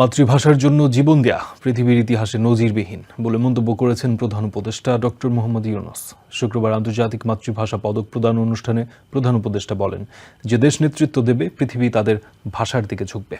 মাতৃভাষার জন্য জীবন দেয়া পৃথিবীর ইতিহাসে নজিরবিহীন বলে মন্তব্য করেছেন প্রধান উপদেষ্টা ডক্টর মোহাম্মদ ইউনুস। শুক্রবার আন্তর্জাতিক মাতৃভাষা পদক প্রদান অনুষ্ঠানে প্রধান উপদেষ্টা বলেন, যে দেশ নেতৃত্ব দেবে, পৃথিবী তাদের ভাষার দিকে ঝুঁকবে।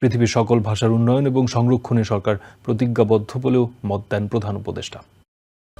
পৃথিবীর সকল ভাষার উন্নয়ন এবং সংরক্ষণে সরকার প্রতিজ্ঞাবদ্ধ বলেও মত দেন প্রধান উপদেষ্টা।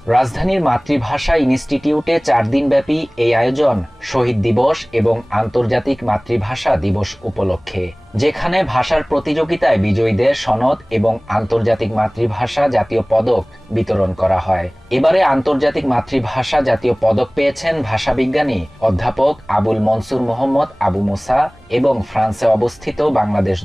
রাজধানীর মাতৃভাষা ইনস্টিটিউটে চার দিনব্যাপী এই আয়োজন, শহীদ দিবস এবং আন্তর্জাতিক মাতৃভাষা দিবস উপলক্ষে। যেখানে ভাষার প্রতিযোগিতায় বিজয়ীদের সনদ এবং আন্তর্জাতিক মাতৃভাষা জাতীয় পদক বিতরণ করা হয়। এবারে আন্তর্জাতিক মাতৃভাষা জাতীয় পদক পেয়েছেন ভাষাবিজ্ঞানী অধ্যাপক আবুল মনসুর মোহাম্মদ আবু মুসা এবং ফ্রান্সে অবস্থিত বাংলাদেশ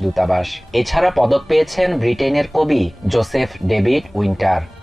দূতাবাস। এছাড়া পদক পেয়েছেন ব্রিটেনের কবি জোসেফ ডেভিড উইন্টার।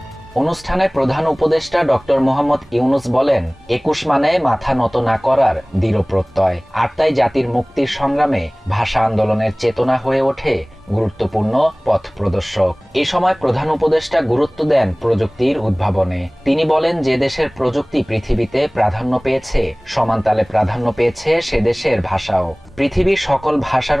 অনুষ্ঠানে প্রধান উপদেষ্টা ডক্টর মোহাম্মদ ইউনুস বলেন, একুশ মানে মাথা নত না করার দৃঢ় প্রত্যয়। আর তাই জাতির মুক্তির সংগ্রামে ভাষা আন্দোলনের চেতনা হয়ে ওঠে গুরুত্বপূর্ণ পথ প্রদর্শক। এ সময় প্রধান উপদেষ্টা গুরুত্ব দেন প্রযুক্তির উদ্ভাবনে। তিনি বলেন, যে দেশের প্রযুক্তি পৃথিবীতে প্রাধান্য পেয়েছে, সমানতালে প্রাধান্য পেয়েছে সে দেশের ভাষাও। পৃথিবীর সকল ভাষার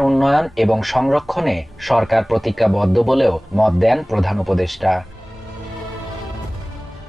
উন্নয়ন এবং সংরক্ষণে সরকার প্রতিজ্ঞাবদ্ধ বলেও মত দেন প্রধান উপদেষ্টা।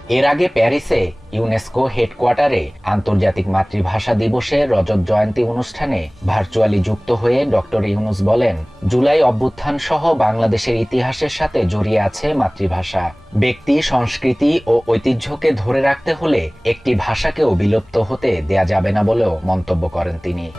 এর আগে প্যারিসে ইউনেস্কো হেডকোয়ার্টারে আন্তর্জাতিক মাতৃভাষা দিবসে রজত জয়ন্তী অনুষ্ঠানে ভার্চুয়ালি যুক্ত হয়ে ডক্টর ইউনুস বলেন, জুলাই অভ্যুত্থান সহ বাংলাদেশের ইতিহাসের সাথে জড়িয়ে আছে মাতৃভাষা। ব্যক্তি, সংস্কৃতি ও ঐতিহ্যকে ধরে রাখতে হলে একটি ভাষাকেও বিলুপ্ত হতে দেয়া যাবে না বলেও মন্তব্য করেন তিনি।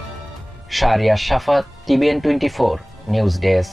Sharia Shafat TBN twenty four, news desk.